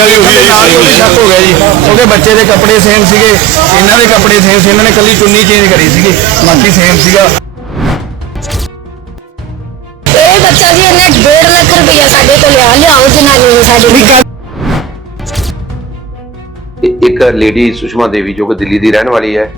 ਨਾਲ ਹੀ ਉਹਦੇ ਸ਼ੱਕ ਹੋ। ਗਿਆ ਜੀ। ਕਿਉਂਕਿ ਬੱਚੇ ਦੇ ਕੱਪੜੇ ਸੇਮ ਸੀਗੇ ਇਹਨਾਂ ਦੇ ਕੱਪੜੇ ਸੇਮ ਸੀ ਇਹਨਾਂ ਨੇ ਕੱਲੀ ਚੁੰਨੀ ਚੇਂਜ ਕਰੀ ਸੀਗੀ ਬਾਕੀ ਸੇਮ ਸੀਗਾ। ਇਹ ਬੱਚਾ ਜੀ ਇਹਨੇ 1.5 ਲੱਖ ਰੁਪਇਆ ਸਾਡੇ ਤੋਂ ਲਿਆ ਲਿਆਓ ਜਨਾਨੀ ਨੂੰ ਸਾਡੇ ਕੋਲ। ਇੱਕ ਲੇਡੀ ਸੁਸ਼ਮਾ ਦੇਵੀ ਜੋ ਕਿ ਦਿੱਲੀ ਦੀ ਰਹਿਣ ਵਾਲੀ ਹੈ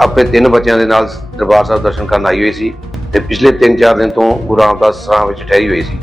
ਆਪਣੇ ਤਿੰਨ ਬੱਚਿਆਂ ਦੇ ਨਾਲ ਦਰਬਾਰ ਸਾਹਿਬ ਦਰਸ਼ਨ ਕਰਨ ਆਈ ਹੋਈ ਸੀ ਤੇ ਪਿਛਲੇ 3-4 ਦਿਨ ਤੋਂ ਗੁਰੂ ਰਾਮਦਾਸ ਸਰਾਂ ਵਿੱਚ ਠਹਿਰੀ ਹੋਈ ਸੀ।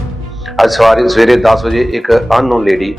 ਅੱਜ ਸਵਾਰੇ ਸਵੇਰੇ 10 ਵਜੇ ਇੱਕ ਅਨਨੋਨ ਲੇਡੀ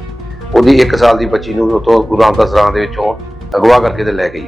ਉਹਦੀ 1 ਸਾਲ ਦੀ ਬੱਚੀ ਨੂੰ ਉਤੋਂ ਗੁਰੂ ਰਾਮਦਾਸ ਸਰਾਂ ਦੇ ਵਿੱਚੋਂ ਅਗਵਾ ਕਰਕੇ ਤੇ ਲੈ ਗਈ।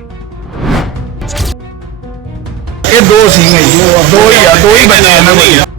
ਇਹ ਦੋ ਸੀਗੇ ਜੀ। ਦੋ ਹੀ ਆ ਦੋ ਹੀ ਬੱਚੇ ਇਹਨਾਂ ਸੀ ਵਾ। ਜੀ।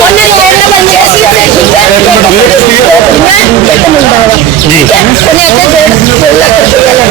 ਉਹਨੇ ਅੱਗੇ 1.5 ਲੱਖ ਰੁਪਇਆ ਲਿਆ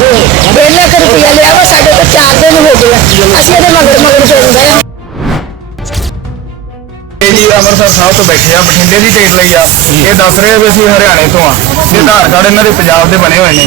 1.5 ਲੱਖ ਰੁਪਇਆ ਲਿਆ ਵਾ ਸਾਡੇ ਕੋਲ 4 ਦਿਨ ਹੋ ਗਏ ਆ। ਅਸੀਂ ਇਹਦੇ ਮਗਰ ਅੰਮ੍ਰਿਤਸਰ ਸਾਹਿਬ ਤੋਂ ਬੈਠੇ ਆ ਬਠਿੰਡੇ ਦੀ ਟਿਕਟ ਲਈ ਆ। ਇਹ ਦੱਸ ਰਹੇ ਆ ਵੀ ਅਸੀਂ ਹਰਿਆਣੇ ਤੋਂ ਆ। ਇਹ ਆਧਾਰ ਕਾਰਡ ਇਹਨਾਂ ਦੇ ਪੰਜਾਬ ਦੇ ਬਣੇ ਹੋਏ ਨੇ।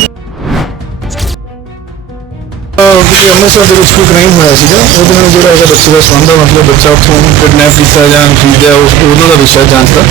ਕਿ ਅੰਮ੍ਰਿਤਸਰ ਦੇ ਵਿੱਚ ਕੋਈ ਕ੍ਰਾਈਮ ਹੋਇਆ ਸੀਗਾ? ਉਹਦੇ ਨਾਲ ਜਿਹੜਾ ਹੈਗਾ ਬੱਚੇ ਦਾ ਸੰਬੰਧ ਆ ਮਤਲਬ ਬੱਚਾ ਉੱਥੋਂ ਕਿਡਨੈਪ ਕੀਤਾ ਜਾਂ ਖਰੀਦਿਆ ਉਸ ਉਹਨਾਂ ਦਾ ਵਿਸ਼ਾ ਜਾਂਚ ਦਾ?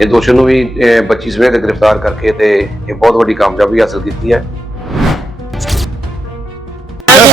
ਇਹ ਦੋਸ਼ੀ ਨੂੰ ਵੀ ਅਹ, ਬੱਚੀ ਸਮੇਤ ਗ੍ਰਿਫਤਾਰ ਕਰਕੇ ਤੇ ਇਹ ਬਹੁਤ ਵੱਡੀ ਕਾਮਯਾਬੀ ਹਾਸਲ ਕੀਤੀ ਹੈ।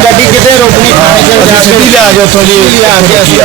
ਗੱਡੀ ਕਿਤੇ ਰੋਕਣੀ? ਸਿੱਧੀ ਲਿਆ ਕੇ ਉੱਥੋਂ ਜੀ। ਲਿਆ ਕੇ ਅਸੀਂ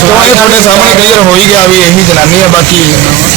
ਤੋਂ ਇਹ ਤੁਹਾਡੇ ਸਾਹਮਣੇ ਕਲੀਅਰ ਹੋ ਹੀ ਗਿਆ ਵੀ ਇਹੀ ਜਨਾਨੀ ਆ ਬਾਕੀ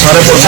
ਸਾਰੇ ਪੁਲਿਸ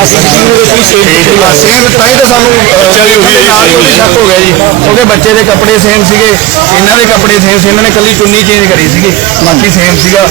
ਸੇਮ ਤਾਂ ਹੀ ਤਾਂ ਸਾਨੂੰ ਚੱਲੀ ਹੋਈ ਸ਼ੱਕ ਹੋ ਗਿਆ ਜੀ। ਕਿਉਂਕਿ ਬੱਚੇ ਦੇ ਕੱਪੜੇ ਸੇਮ ਸੀਗੇ ਇਹਨਾਂ ਦੇ ਕੱਪੜੇ ਸੇਮ ਸੀ ਇਹਨਾਂ ਨੇ ਕੱਲੀ ਚੁੰਨੀ ਚੇਂਜ ਕਰੀ ਸੀਗੀ ਬਾਕੀ ਸੇਮ ਸੀਗਾ।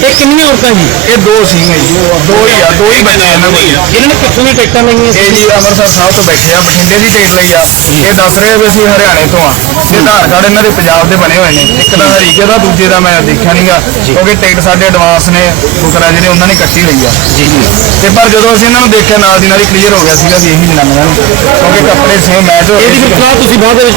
ਇਹ ਕਿੰਨੀਆਂ ਔਰਤਾਂ ਜੀ? ਇਹ ਦੋ ਸੀਗੇ ਜੀ। ਦੋ ਹੀ ਆ ਦੋ ਹੀ ਬੱਚੇ ਇਹਨਾਂ ਕੋਲ ਇਹਨਾਂ ਨੇ ਕਿੱਥੋਂ ਦੀ ਟਿਕਟਾਂ ਲਈਆਂ ਸੀ ਇਹ ਜੀ ਅੰਮ੍ਰਿਤਸਰ ਸਾਹਿਬ ਤੋਂ ਬੈਠੇ ਆ ਬਠਿੰਡੇ ਦੀ ਟਿਕਟ ਲਈ ਆ। ਇਹ ਦੱਸ ਰਹੇ ਆ ਵੀ ਅਸੀਂ ਹਰਿਆਣੇ ਤੋਂ ਆ। ਇਹ ਆਧਾਰ ਕਾਰਡ ਇਹਨਾਂ ਦੇ ਪੰਜਾਬ ਦੇ ਬਣੇ ਹੋਏ ਨੇ। ਇੱਕ ਦਾ ਹਰੀਕੇ ਦਾ ਦੂਜੇ ਦਾ ਮੈਂ ਦੇਖਿਆ ਨਹੀਂਗਾ ਕਿਉਂਕਿ ਟਿਕਟ ਸਾਡੇ ਐਡਵਾਂਸ ਨੇ ਬੁਕਰਾ ਜਿਹੜੇ ਉਹਨਾਂ ਨੇ ਕੱਟੀ ਹੋਈ ਆ। ਜੀ ਜੀ। ਤੇ ਪਰ ਜਦੋਂ ਅਸੀਂ ਇਹਨਾਂ ਨੂੰ ਦੇਖਿਆ ਨਾਲ ਦੀ ਨਾਲ ਹੀ ਕਲੀਅਰ ਹੋ ਗਿਆ ਸੀਗਾ ਵੀ ਇਹੀ ਜਨਾਨੀਆਂ ਨੇ ਕਿਉਂਕਿ ਕੱਪੜੇ ਸੇਮ ਮੈਚ ਹੋ ਇਹਦੀ। ਵਿਤਕਰਾ ਤੁਸੀਂ ਬਾਅਦ ਵਿੱਚ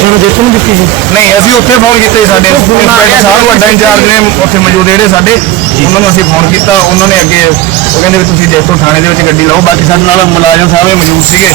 ਸਾਨੂੰ ਦੇਖਣ ਨੂੰ ਦਿੱਤੀ ਸੀ। ਨਹੀਂ ਅਸੀਂ ਉੱਥੇ ਫੋਨ ਕੀਤਾ ਸਾਡੇ ਇੰਸਪੈਕਟਰ ਸਾਹਿਬ ਵੱਡਾ ਇੰਚਾਰਜ ਨੇ ਉੱਥੇ ਮੌਜੂਦ ਜਿਹੜੇ ਸਾਡੇ ਉਹਨਾਂ ਨੂੰ ਅਸੀਂ ਫੋਨ ਕੀਤਾ ਉਹਨਾਂ ਨੇ ਅੱਗੇ ਉਹ ਕਹਿੰਦੇ ਵੀ ਤੁਸੀਂ ਦੇਖੋ ਥਾਣੇ ਦੇ ਵਿੱਚ ਗੱਡੀ ਲਾਓ ਬਾਕੀ ਸਾਡੇ ਨਾਲ ਮੁਲਾਜ਼ਮ ਸਾਹਿਬ ਇਹ ਮੌਜੂਦ ਸੀਗੇ।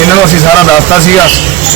ਇਹਨਾਂ ਨੂੰ ਅਸੀਂ ਸਾਰਾ ਦੱਸਤਾ ਸੀਗਾ।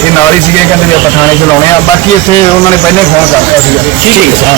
ਇਹ ਨਾਲ ਹੀ ਸੀਗੇ ਕਹਿੰਦੇ ਵੀ ਆਪਾਂ ਥਾਣੇ ਚ ਲਾਉਣੇ ਆ। ਬਾਕੀ ਇੱਥੇ ਉਹਨਾਂ ਨੇ ਪਹਿਲਾਂ ਹੀ ਫੋਨ ਕਰਤਾ ਸੀਗਾ। ਠੀਕ ਹੈ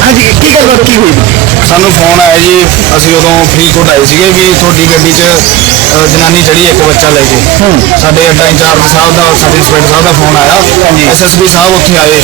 ਹਾਂਜੀ ਕੀ ਗੱਲ ਕੀ ਹੋਈ? ਸਾਨੂੰ ਫੋਨ ਆਇਆ ਜੀ ਅਸੀਂ ਉਦੋਂ ਫਰੀਦਕੋਟ ਆਏ ਸੀਗੇ ਵੀ ਤੁਹਾਡੀ ਗੱਡੀ 'ਚ ਅ, ਜਨਾਨੀ ਚੜੀ ਇੱਕ ਬੱਚਾ ਲੈ ਕੇ। ਸਾਡੇ ਅੱਡਾ ਇੰਚਾਰਜ ਸਾਹਿਬ ਦਾ ਸਾਡੇ ਇੰਸਪੈਕਟਰ ਸਾਹਿਬ ਦਾ ਫੋਨ ਆਇਆ। ਐਸਐਸਪੀ ਸਾਹਿਬ ਉੱਥੇ ਆਏ।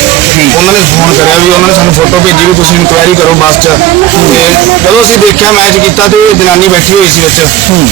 ਉਹਨਾਂ ਨੇ ਫੋਨ ਕਰਿਆ ਵੀ ਉਹਨਾਂ ਨੇ ਸਾਨੂੰ ਫੋਟੋ ਭੇਜੀ ਵੀ ਤੁਸੀਂ ਇਨਕੁਆਇਰੀ ਕਰੋ ਬੱਸ 'ਚ। ਤੇ ਜਦੋਂ ਅਸੀਂ ਦੇਖਿਆ ਮੈਚ ਕੀਤਾ ਤੇ ਉਹ ਜਨਾਨੀ ਬੈਠੀ ਹੋਈ ਸੀ ਵਿੱਚ।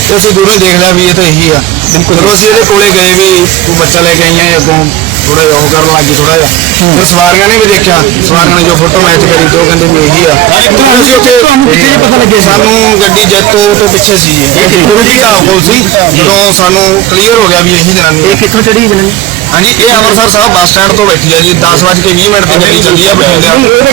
ਤੇ ਅਸੀਂ ਦੂਰੋਂ ਹੀ ਦੇਖ ਲਿਆ ਵੀ ਇਹ ਤਾਂ ਇਹੀ ਆ। ਜਦੋਂ ਅਸੀਂ ਇਹਦੇ ਕੋਲੇ ਗਏ ਵੀ ਤੂੰ ਬੱਚਾ ਲੈ ਕੇ ਆਈ ਆ ਅੱਗੋਂ ਥੋੜਾ ਜਿਹਾ ਉਹ ਕਰਨ ਲੱਗੀ ਥੋੜਾ ਜਿਹਾ। ਫਿਰ ਸਵਾਰੀਆਂ ਨੇ ਵੀ ਦੇਖਿਆ ਸਵਾਰੀਆਂ ਨੇ ਜੋ ਫੋਟੋ ਮੈਚ ਕਰੀ ਤੇ ਉਹ ਕਹਿੰਦੇ ਵੀ ਇਹੀ ਆ। ਤੁਹਾਨੂੰ ਅਸੀਂ ਉੱਥੇ ਕਿੱਥੇ ਪਤਾ ਲੱਗਿਆ ਸੀ? ਸਾਨੂੰ ਗੱਡੀ ਜੈਤੋ ਤੋਂ ਪਿੱਛੇ ਸੀ ਇਹ ਗੁਰਜੀ ਦਾ ਕੋਲ ਸੀ ਜਦੋਂ ਸਾਨੂੰ ਕਲੀਅਰ ਹੋ ਗਿਆ ਵੀ ਇਹੀ ਜਨਾਨੀ ਇਹ ਕਿੱਥੋਂ ਚੜੀ ਜਨਾਨੀ? ਹਾਂਜੀ ਇਹ ਅੰਮ੍ਰਿਤਸਰ ਸਾਹਿਬ ਬੱਸ ਸਟੈਂਡ ਤੋਂ ਬੈਠੀ ਹੈ ਜੀ 10:20 ਮਿੰਟ ਤੇ ਗੱਡੀ ਚੱਲੀ ਆ ਬਠਿੰਡੇ ਇਹਦੇ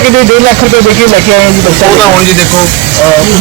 ਕਿਤੇ 1.5 ਲੱਖ ਰੁਪਏ ਦੇ ਕੇ ਲੈ ਕੇ ਆਏ ਜੀ ਬੱਚਾ ਉਹ ਤਾਂ ਹੁਣ ਜੀ ਦੇਖੋ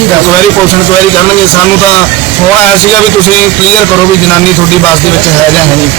ਇਨਕੁਆਇਰੀ ਪੁਲਿਸ ਇਨਕੁਆਇਰੀ ਕਰਨਗੇ ਸਾਨੂੰ ਤਾਂ ਫੋਨ ਆਇਆ ਸੀਗਾ ਵੀ ਤੁਸੀਂ ਕਲੀਅਰ ਕਰੋ ਵੀ ਜਨਾਨੀ ਤੁਹਾਡੀ ਬੱਸ ਦੇ ਵਿੱਚ ਹੈ ਜਾਂ ਹੈ ਨਹੀਂ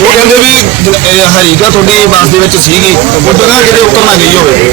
ਉਹ ਕਹਿੰਦੇ ਵੀ ਜਨ- ਇਹ ਹਰੀਕਾ ਤੁਹਾਡੀ ਬੱਸ ਦੇ ਵਿੱਚ ਸੀਗੀ। ਉਹ ਜਗ੍ਹਾ ਕਿਤੇ ਉੱਤਰ ਨਾ ਗਈ ਹੋਵੇ।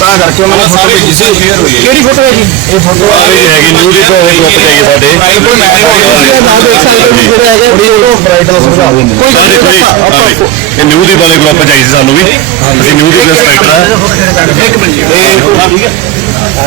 ਤਾਂ ਕਰਕੇ ਉਹਨਾਂ ਨੇ ਫੋਟੋ ਭੇਜੀ ਸੀ। ਕਿਹੜੀ ਫੋਟੋ ਹੈ ਜੀ? ਇਹ ਫੋਟੋ ਆ ਰਹੀ ਹੈਗੀ ਨਿਊ ਦੀ ਕੋਈ ਗਰੁੱਪ ਚਾਹੀਏ ਸਾਡੇ ਬਿਲਕੁਲ ਹੋ ਹੋ ਕੋਈ ਜੀ। ਆਪਾਂ ਇਹ ਨਿਊ ਦੀ ਵਾਲੇ ਗਰੁੱਪ ਚਾਹੀਦੀ ਸੀ ਸਾਨੂੰ ਵੀ। ਅਸੀਂ ਨਿਊ ਦੀ ਇੰਸਪੈਕਟਰ ਆ।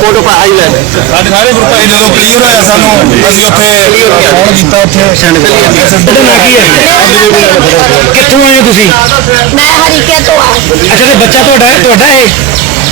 ਫੋਟੋ ਪਾ ਆਈ ਲੈ। ਸਾਡੇ ਸਾਰੇ ਗਰੁੱਪਾਂ ਇਹ ਜਦੋਂ ਕਲੀਅਰ ਹੋਇਆ ਸਾਨੂੰ ਅਸੀਂ ਉੱਥੇ ਫੋਨ ਕੀਤਾ ਉੱਥੇ। ਸੈਂਡ ਤੁਹਾਡਾ ਨਾਂ ਕੀ ਹੈ? ਕਿੱਥੋਂ ਆਏ ਹੋ ਤੁਸੀਂ? ਮੈਂ ਹਰੀਕੇ ਤੋਂ ਆ। ਅੱਛਾ ਤੇ ਬੱਚਾ ਤੁਹਾਡਾ ਹੈ? ਤੁਹਾਡਾ ਇਹ?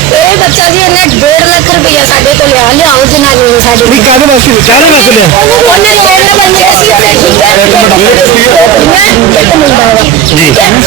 ਇਹ ਬੱਚਾ ਜੀ ਇਹਨੇ 1.5 ਲੱਖ ਰੁਪਇਆ ਸਾਡੇ ਤੋਂ ਲਿਆ ਲਿਆਓ ਜਨਾਨੀ ਨੂੰ ਸਾਡੇ ਵੀ ਕੋਲ। ਕਾਹਦੇ ਵਾਸਤੇ ਚਾਹਦੇ ਵਾਸਤੇ ਲਿਆ? ਉਹਨੇ ਤਿੰਨ ਬੰਦੇ ਸੀ ਉਹਨੇ ਠੀਕ ਹੈ ਮੈਂ ਇੱਕ ਮੁੰਡਾ ਵਾ ਜੀ।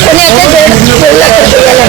ਉਹਨੇ ਅੱਗੇ 1.5 ਲੱਖ ਰੁਪਇਆ ਲਿਆ।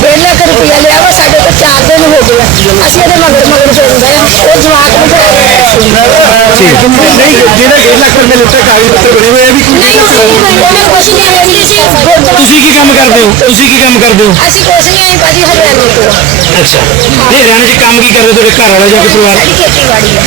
1.5 ਲੱਖ ਰੁਪਇਆ ਲਿਆ ਵਾ ਸਾਡੇ ਕੋਲ 4 ਦਿਨ ਹੋ ਗਏ। ਅਸੀਂ ਇਹਦੇ ਮਗਰ ਮਗਰ ਫਿਰਦੇ ਆ। ਉਹ ਜਵਾਕ ਨੂੰ ਠੀਕ ਨਹੀਂ ਜਿਹੜਾ 1.5 ਲੱਖ ਰੁਪਏ ਲਿੱਤੇ ਕਾਗਜ਼ ਪੱਤਰ ਬਣੇ ਹੋਏ ਆ ਵੀ ਨਹੀਂ ਉਹਨੇ ਕੁਛ ਨਹੀਂ ਵੇਚੀ ਸੀ ਗੁਰਦੁਆਰਾ- ਤੁਸੀਂ ਕੀ ਕੰਮ ਕਰਦੇ ਹੋ ਤੁਸੀਂ ਕੀ ਕੰਮ ਕਰਦੇ ਹੋ ਅਸੀਂ ਕੁਛ ਨਹੀਂ ਆਈ ਭਾਜੀ ਹਰਿਆਣੇ ਤੋਂ ਅੱਛਾ ਇਹ ਹਰਿਆਣੇ 'ਚ ਕੰਮ ਕੀ ਕਰਦੇ ਤੁਹਾਡੇ ਘਰ ਵਾਲਾ ਜਾਂ ਕਿ ਪਰਿਵਾਰ ਸਾਡੀ ਖੇਤੀਬਾੜੀ ਹੈ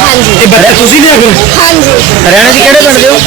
ਹਾਂਜੀ ਇਹ ਬੱਚਾ ਤੁਸੀਂ ਲਿਆ ਫਿਰ ਹਾਂਜੀ ਹਰਿਆਣੇ 'ਚ ਕਿਹੜੇ ਪਿੰਡ ਦੇ ਹੋ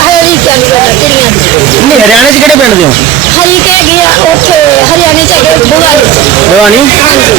ਹਰੀ ਕਿਹੜੀ ਕਿਹੜੀਆਂ ਦੀ ਨਹੀਂ ਹਰਿਆਣੇ 'ਚ ਕਿਹੜੇ ਪਿੰਡ ਦੇ ਹੋ ਹਰੀ ਤੇ ਹੈਗੀ ਆ ਉੱਥੇ ਹਰਿਆਣੇ ਚ ਹੈਗੇ ਬੁਗਾੜੀ ਭਵਾਨੀ ਹਾਂਜੀ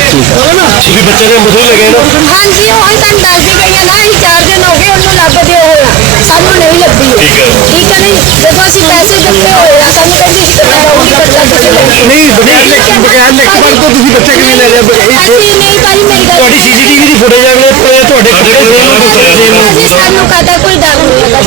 ਤੁਸੀਂ ਬੱਚੇ ਦੇ ਮਸੂਲ ਲਗੇ ਨਾ ਹਾਂਜੀ ਉਹ ਹੀ ਤੁਹਾਨੂੰ ਦੱਸਦੀ ਗਈ ਆ ਨਾ ਅਸੀਂ ਚਾਰ ਦਿਨ ਹੋ ਗਏ ਉਹਨੂੰ ਲੱਭਦੇ ਹੋਏ ਆ। ਸਾਨੂੰ ਨਹੀਂ ਲੱਭੀ। ਠੀਕ ਹੈ। ਨਹੀਂ? ਜਦੋਂ ਅਸੀਂ ਪੈਸੇ ਦਿੱਤੇ ਹੋਏ ਆ ਸਾਨੂੰ ਕਹਿੰਦੀ ਸੀ ਕਿ ਬੱਚਾ ਤੁਸੀਂ ਲੈ ਜਾਓ। ਨਹੀਂ ਬਗੈਰ ਲਿਖ ਬਗੈਰ ਲਿਖ ਪੜ੍ਹ ਤੋਂ ਤੁਸੀਂ ਬੱਚਾ ਕਿਵੇਂ ਲੈ ਲਿਆ ਅਸੀਂ ਨਹੀਂ ਭਾਈ ਮੇਰੀ ਗੱਲ ਤੁਹਾਡੀ ਸੀਸੀਟੀਵੀ ਦੀ ਫੁਟੇਜ ਅਗਲੇ ਤੁਹਾਡੇ ਕੱਪੜੇ ਦੇ ਨੂੰ ਸਾਨੂੰ ਕੋਈ ਡਰ ਨਹੀਂ ਹੈਗਾ।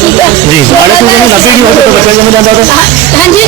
ਨਾਲੇ ਤੁਸੀਂ ਮੈਨੂੰ ਲੱਭੇ ਕਿ ਉਹ ਬੱਚਾ ਕਿਵੇਂ ਜਾਂਦਾ ਤਾਂ ਹਾਂ- ਹਾਂਜੀ।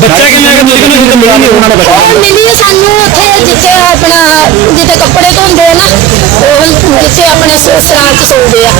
ਬੱਚਾ ਕਿਵੇਂ ਗਿਆ? ਤੁਸੀਂ ਜਿੱਥੇ ਮਿਲਿਆ ਨਹੀਂ ਉਹਨਾਂ ਦਾ ਬੱਚਾ। ਉਹ ਮਿਲੀ ਹੈ ਸਾਨੂੰ ਉੱਥੇ ਜਿੱਥੇ ਆਪਣਾ ਜਿੱਥੇ ਕੱਪੜੇ ਧੋਂਦੇ ਆ ਨਾ ਉਹ ਜਿੱਥੇ ਆਪਣੇ ਸਰਾਂ ਚ ਸੌਂਦੇ ਆ।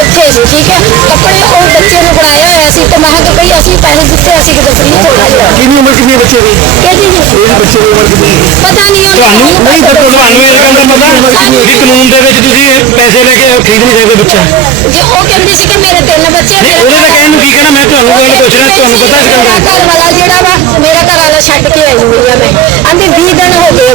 ਉੱਥੇ ਸੀ ਠੀਕ ਹੈ? ਕੱਪੜੇ ਉਹ ਬੱਚੇ ਨੂੰ ਫੜਾਇਆ ਹੋਇਆ ਸੀ ਤੇ ਮੈਂ ਕਿਹਾ ਕਿ ਭਈ ਅਸੀਂ ਪੈਸੇ ਦਿੱਤੇ ਅਸੀਂ ਕਿਤੇ ਫ੍ਰੀ ਥੋੜਾ ਲਿਆ ਕਿੰਨੀ ਉਮਰ ਕਿੰਨੀ ਬੱਚੇ ਦੀ? ਕਿਹਦੀ ਜੀ? ਇਹ ਬੱਚੇ ਦੀ ਉਮਰ ਕਿੰਨੀ? ਪਤਾ ਨਹੀਂ ਤੁਹਾਨੂੰ? ਨਹੀਂ ਤਾਂ ਤੁਹਾਨੂੰ ਇਹ ਗੱਲ ਦਾ ਪਤਾ ਕਿ ਕਾਨੂੰਨ ਦੇ ਵਿੱਚ ਤੁਸੀਂ ਪੈਸੇ ਲੈ ਕੇ ਖਰੀਦ ਨਹੀਂ ਸਕਦੇ ਬੱਚਾ। ਜੇ ਉਹ ਕਹਿੰਦੀ ਸੀ ਕਿ ਮੇਰੇ ਤਿੰਨ ਬੱਚੇ ਨਹੀਂ ਮੇਰਾ ਉਹਦੇ ਤਾਂ ਕਹਿਣ ਕੀ ਮੈਂ ਤੁਹਾਨੂੰ ਗੱਲ ਪੁੱਛ ਰਿਹਾ ਤੁਹਾਨੂੰ ਪਤਾ ਇਸ ਗੱਲ ਮੇਰਾ ਦਾ ਘਰ ਵਾਲਾ ਜਿਹੜਾ ਵਾ ਮੇਰਾ ਘਰ ਵਾਲਾ ਛੱਡ ਕੇ ਆਈ ਹੋਈ ਆ ਮੈਂ। ਆਂਦੇ 20 ਦਿਨ ਹੋ ਗਏ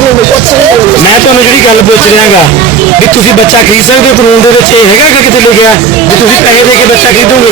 ਮੈਨੂੰ ਰਹੀ ਹੋਈ। ਮੈਂ ਤੁਹਾਨੂੰ ਜਿਹੜੀ ਗੱਲ ਪੁੱਛ ਰਿਹਾਗਾ ਵੀ ਤੁਸੀਂ ਬੱਚਾ ਖਰੀਦ ਸਕਦੇ ਹੋ ਕਾਨੂੰਨ ਦੇ ਵਿੱਚ? ਇਹ ਹੈਗਾ ਕਿ ਕਿਤੇ ਲਿਖਿਆ ਵੀ ਤੁਸੀਂ ਪੈਸੇ ਦੇ ਕੇ ਬੱਚਾ ਖਰੀਦੋਗੇ?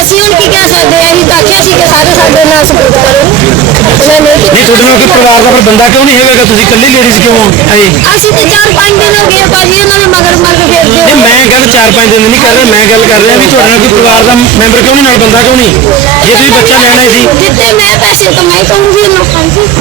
ਅਸੀਂ ਹੁਣ ਕੀ ਕਹਿ ਸਕਦੇ ਆ? ਅਸੀਂ ਤਾਂ ਆਖਿਆ ਸੀ ਕਿ ਸਾਰੇ ਸਾਡੇ ਨਾਲ ਸਪੋਰਟ ਕਰੋ। ਉਹਨਾਂ ਨੇ ਨਹੀਂ ਤੁਹਾਡੇ ਨਾਲ ਕੋਈ ਪਰਿਵਾਰ ਦਾ ਫਿਰ ਬੰਦਾ ਕਿਉਂ ਨਹੀਂ ਹੈਗਾ ਤੁਸੀਂ ਇਕੱਲੀ ਲੇਡੀਜ਼ ਕਿਉਂ ਆਏ ਅਸੀਂ ਤੇ 4-5 ਦਿਨ ਹੋ ਗਏ ਭਾਜੀ ਉਹਨਾਂ ਦੇ ਮਗਰ ਮਗਰ ਫਿਰਦੇ ਨਹੀਂ। ਮੈਂ ਗੱਲ 4-5 ਦਿਨ ਨਹੀਂ ਕਰ ਰਿਹਾ ਮੈਂ ਗੱਲ ਕਰ ਰਿਹਾ ਵੀ ਤੁਹਾਡੇ ਨਾਲ ਕੋਈ ਪਰਿਵਾਰ ਦਾ ਮੈਂਬਰ ਕਿਉਂ ਨਹੀਂ ਨਾਲ ਬੰਦਾ ਕਿਉਂ ਨਹੀਂ? ਜੇ ਤੁਸੀਂ ਬੱਚਾ ਲੈਣਾ ਹੀ ਸੀ। ਜਿੱਤੇ ਮੈਂ ਪੈਸੇ ਕਮਾਏ ਕਹੂੰਗੀ ਇਹਨੂੰ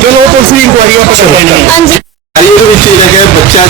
ਚਲੋ ਉਹ ਪੁਲਿਸ ਦੀ ਇਨਕੁਆਇਰੀ ਆਪਾਂ ਕਰਵਾਉਣੀ ਹਾਂਜੀ। ਅਲੀ ਉਹਦੇ ਵਿੱਚ ਜਿਹੜਾ ਕਿ ਬੱਚਾ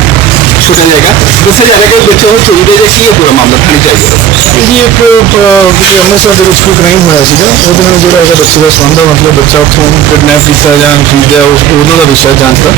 ਛੋਟਾ ਜਾਏਗਾ ਦੱਸਿਆ ਜਾ ਰਿਹਾ ਕਿ ਬੱਚੇ ਉਹ ਚੋਰੀ ਦੇ ਕੀ ਹੈ ਪੂਰਾ ਮਾਮਲਾ ਥਾਣੀ ਚਾਹੀਦਾ ਜੀ ਇੱਕ ਅਹ, ਵੀ ਅੰਮ੍ਰਿਤਸਰ ਦੇ ਵਿੱਚ ਕੋਈ ਕ੍ਰਾਈਮ ਹੋਇਆ ਸੀਗਾ ਉਹਦੇ ਨਾਲ ਜਿਹੜਾ ਹੈਗਾ ਬੱਚੇ ਦਾ ਸੰਬੰਧ ਆ ਮਤਲਬ ਬੱਚਾ ਉੱਥੋਂ ਕਿਡਨੈਪ ਕੀਤਾ ਜਾਂ ਖਰੀਦਿਆ ਉਸ ਉਹਨਾਂ ਦਾ ਵਿਸ਼ਾ ਜਾਂਚ ਦਾ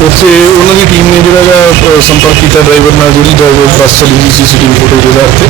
ਉੱਥੇ ਉਹਨਾਂ ਦੀ ਟੀਮ ਨੇ ਜਿਹੜਾ ਹੈਗਾ ਅਹ, ਸੰਪਰਕ ਕੀਤਾ ਡਰਾਈਵਰ ਨਾਲ ਜਿਹੜੀ ਡਰਾਈਵਰ ਬੱਸ ਚੱਲੀ ਸੀ ਸੀਸੀਟੀਵੀ ਫੁਟੇਜ ਦੇ ਆਧਾਰ ਤੇ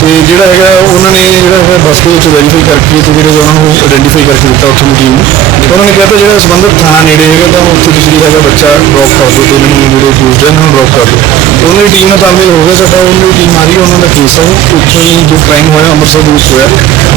ਤੇ ਜਿਹੜਾ ਹੈਗਾ ਉਹਨਾਂ ਨੇ ਜਿਹੜਾ ਹੈਗਾ ਬੱਸ ਦੇ ਵਿੱਚ ਵੈਰੀਫਾਈ ਕਰਕੇ ਤੇ ਜਿਹੜੇ ਉਹਨਾਂ ਨੂੰ ਆਇਡੈਂਟੀਫਾਈ ਕਰਕੇ ਦਿੱਤਾ ਉੱਥੋਂ ਦੀ ਟੀਮ ਨੂੰ ਤੇ ਉਹਨਾਂ ਨੇ ਕਿਹਾ ਤਾਂ ਜਿਹੜਾ ਸੰਬੰਧਿਤ ਥਾਣਾ ਨੇੜੇ ਹੈਗਾ ਤਾਂ ਉੱਥੇ ਤੁਸੀਂ ਜਿਹੜਾ ਹੈਗਾ ਬੱਚਾ ਡ੍ਰੌਪ ਕਰ ਦਿਓ ਤੇ ਇਹਨਾਂ ਨੂੰ ਜਿਹੜੇ ਅਕਿਊਜ਼ਡ ਹੈ ਇਹਨਾਂ ਨੂੰ ਡ੍ਰੌਪ ਕਰ ਦਿਓ ਤੇ ਉਹਨਾਂ ਦੀ ਟੀਮ ਨਾਲ ਤਾਲਮੇਲ ਹੋ ਗਿਆ ਸਾਡਾ, ਉਹਨਾਂ ਦੀ ਟੀਮ ਆ ਰਹੀ ਹੈ ਉਹਨਾਂ ਦਾ ਕੇਸ ਹੈ। ਉੱਥੋਂ ਹੀ ਜੋ ਕ੍ਰਾਈਮ ਹੋਇਆ, ਅੰਮ੍ਰਿਤਸਰ ਦੇ ਵਿੱਚ ਹੋਇਆ।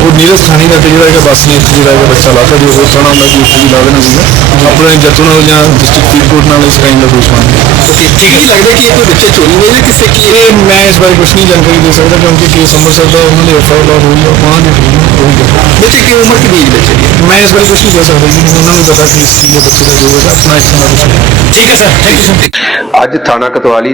ਉਹ ਨੀਰਜ ਥਾਣੀ ਦਾ ਜਿਹੜਾ ਹੈਗਾ ਬੱਸ ਨੇ ਇੱਥੇ ਜਿਹੜਾ ਹੈਗਾ ਬੱਚਾ ਲਾਤਾ, ਜੋ ਹੋਰ ਥਾਣਾ ਹੁੰਦਾ ਕਿ ਉੱਥੇ ਵੀ ਲਾ ਦੇਣਾ ਸੀਗਾ ਆਪਣੇ ਜੱਤੂ ਨਾਲ ਜਾਂ ਡਿਸਟ੍ਰਿਕਟ ਫਰੀਦਕੋਟ ਨਾਲ ਇਸ ਕ੍ਰਾਈਮ ਦਾ ਕੋਈ ਸੰਬੰਧ ਨਹੀਂ ਓਕੇ ਠੀਕ ਹੀ ਲੱਗਦਾ ਕਿ ਇਹ ਕੋਈ ਬੱਚੇ ਚੋਰੀ ਨੇ ਜਾਂ ਕਿਸੇ ਕੀ ਇਹ ਮੈਂ ਇਸ ਬਾਰੇ ਕੁਝ ਨਹੀਂ ਜਾਣਕਾਰੀ ਦੇ ਸਕਦਾ ਕਿਉਂਕਿ ਕੇਸ ਅੰਮ੍ਰਿਤਸਰ ਦਾ ਉਹਨਾਂ ਦੇ ਐਫਆਈਆਰ ਲੌਗ ਹੋਈ ਹੈ ਉਹਨਾਂ ਦੀ ਟੀਮ ਹੋਈ ਹੈ ਬੱਚੇ ਕੀ ਉਮਰ ਕਿੰਨੀ ਹੈ ਬੱਚੇ ਦੀ ਮੈਂ ਇਸ ਬਾਰੇ ਕੁਝ ਨਹੀਂ ਕਹਿ ਸਕਦਾ ਜੀ ਉਹਨਾਂ ਨੂੰ ਪਤਾ ਕਿ ਇਸ ਕੀ ਹੈ ਬੱਚੇ ਦਾ ਜੋ ਹੈ ਆਪਣਾ ਇੱਕ ਦਾ ਕੁਝ ਨਹੀਂ ਠੀਕ ਹੈ ਸਰ ਥੈਂਕ ਯੂ ਸਰ ਅੱਜ ਥਾਣਾ ਕਤਵਾਲੀ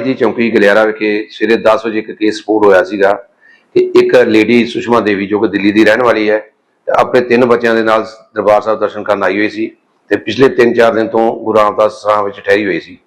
ਦੀ ਚੌਂਕੀ ਗਲਿਆਰਾ ਵਿਖੇ ਸਵੇਰੇ 10 ਵਜੇ ਇੱਕ ਕੇਸ ਰਿਪੋਰਟ ਹੋਇਆ ਸੀਗਾ ਕਿ ਇੱਕ ਲੇਡੀ ਸੁਸ਼ਮਾ ਦੇਵੀ ਜੋ ਕਿ ਦਿੱਲੀ ਦੀ ਰਹਿਣ ਵਾਲੀ ਹੈ ਆਪਣੇ ਤਿੰਨ ਬੱਚਿਆਂ ਦੇ ਨਾਲ ਦਰਬਾਰ ਸਾਹਿਬ ਦਰਸ਼ਨ ਕਰਨ ਆਈ ਹੋਈ ਸੀ ਤੇ ਪਿਛਲੇ 3-4 ਦਿਨ ਤੋਂ ਗੁਰੂ ਰਾਮਦਾਸ ਸਰਾਂ ਵਿੱਚ ਠਹਿਰੀ ਹੋਈ ਸੀ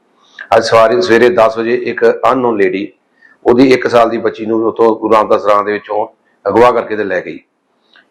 ਅੱਜ ਸਵਾਰੀ ਸਵੇਰੇ 10 ਵਜੇ ਇੱਕ ਅਨਨੋਨ ਲੇਡੀ ਉਹਦੀ 1 ਸਾਲ ਦੀ ਬੱਚੀ ਨੂੰ ਉੱਥੋਂ ਗੁਰੂ ਰਾਮਦਾਸ ਸਰਾਂ ਦੇ ਵਿੱਚੋਂ ਅਗਵਾ ਕਰਕੇ ਤੇ ਲੈ ਗਈ।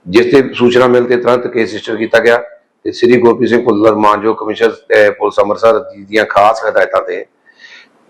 ਜਿਸ ਤੇ ਸੂਚਨਾ ਮਿਲ ਤੁਰੰਤ ਕੇਸ ਰਜਿਸਟਰ ਕੀਤਾ ਗਿਆ ਤੇ ਸ੍ਰੀ ਗੁਰਪ੍ਰੀਤ ਸਿੰਘ ਭੁੱਲਰ ਮਾਨਜੋ ਕਮਿਸ਼ਨਰ ਪੁਲਿਸ ਅੰਮ੍ਰਿਤਸਰ ਦੀਆਂ ਖਾਸ ਹਦਾਇਤਾਂ ਤੇ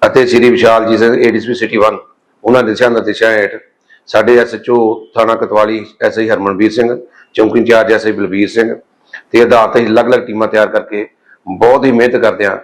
ਅਤੇ ਸ੍ਰੀ ਵਿਸ਼ਾਲ ਜੀ ਸਿੰਘ ਏਡੀਸਪੀ ਸਿਟੀ 1 ਉਹਨਾਂ ਦਿਸ਼ਾ ਨਿਰਦੇਸ਼ਾਂ ਹੇਠ ਸਾਡੇ ਐਸਐਚਓ ਥਾਣਾ ਕਤਵਾਲੀ ਐਸਆਈ ਹਰਮਨਵੀਰ ਸਿੰਘ, ਚੌਂਕੀ ਇੰਚਾਰਜ ਐਸਆਈ ਬਲਬੀਰ ਸਿੰਘ ਤੇ ਆਧਾਰ ਤੇ ਅਲੱਗ-ਅਲੱਗ ਟੀਮਾਂ ਤਿਆਰ ਕਰਕੇ ਬਹੁਤ ਹੀ ਮਿਹਨਤ ਕਰਦਿਆਂ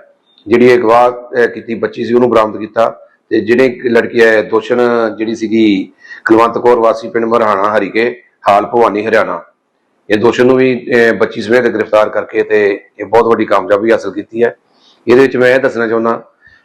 ਜਿਹੜੀ ਇਹ ਗਵਾਹ ਕੀਤੀ ਬੱਚੀ ਸੀ ਉਹਨੂੰ ਬਰਾਮਦ ਕੀਤਾ। ਤੇ ਜਿਹੜੇ ਲੜਕੀ ਹੈ ਦੋਸ਼ਣ ਜਿਹੜੀ ਸੀਗੀ ਕੁਲਵੰਤ ਕੌਰ ਵਾਸੀ ਪਿੰਡ ਮਰਹਾਣਾ ਹਰੀਕੇ ਹਾਲ ਭਵਾਨੀ ਹਰਿਆਣਾ। ਇਹ ਦੋਸ਼ਣ ਨੂੰ ਵੀ ਅਹ, ਬੱਚੀ ਸਮੇਤ ਗ੍ਰਿਫਤਾਰ ਕਰਕੇ ਤੇ ਇਹ ਬਹੁਤ ਵੱਡੀ ਕਾਮਯਾਬੀ ਹਾਸਲ ਕੀਤੀ ਹੈ। ਇਹਦੇ ਵਿੱਚ ਮੈਂ ਇਹ ਦੱਸਣਾ ਚਾਹੁੰਦਾ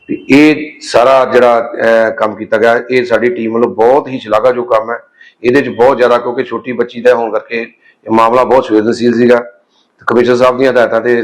ਵੀ ਇਹ ਸਾਰਾ ਜਿਹੜਾ ਕੰਮ ਕੀਤਾ ਗਿਆ ਇਹ ਸਾਡੀ ਟੀਮ ਵੱਲੋਂ ਬਹੁਤ ਹੀ ਸ਼ਲਾਘਾਯੋਗ ਕੰਮ ਹੈ। ਇਹਦੇ ਵਿੱਚ ਬਹੁਤ ਜ਼ਿਆਦਾ ਕਿਉਂਕਿ ਛੋਟੀ ਬੱਚੀ ਦਾ ਹੋਣ ਕਰਕੇ ਇਹ ਮਾਮਲਾ ਬਹੁਤ ਸੰਵੇਦਨਸ਼ੀਲ ਸੀਗਾ। ਤੇ ਕਮਿਸ਼ਨਰ ਸਾਹਿਬ ਦੀਆਂ ਹਦਾਇਤਾਂ ਤੇ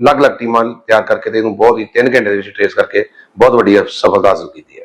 ਅਲੱਗ-ਅਲੱਗ ਟੀਮਾਂ ਤਿਆਰ ਕਰਕੇ ਤੇ ਇਹਨੂੰ ਬਹੁਤ ਹੀ 3 ਘੰਟੇ ਦੇ ਵਿੱਚ ਟ੍ਰੇਸ ਕਰਕੇ ਬਹੁਤ ਵੱਡੀ ਸਫਲਤਾ ਹਾਸਲ ਕੀਤੀ ਹੈ।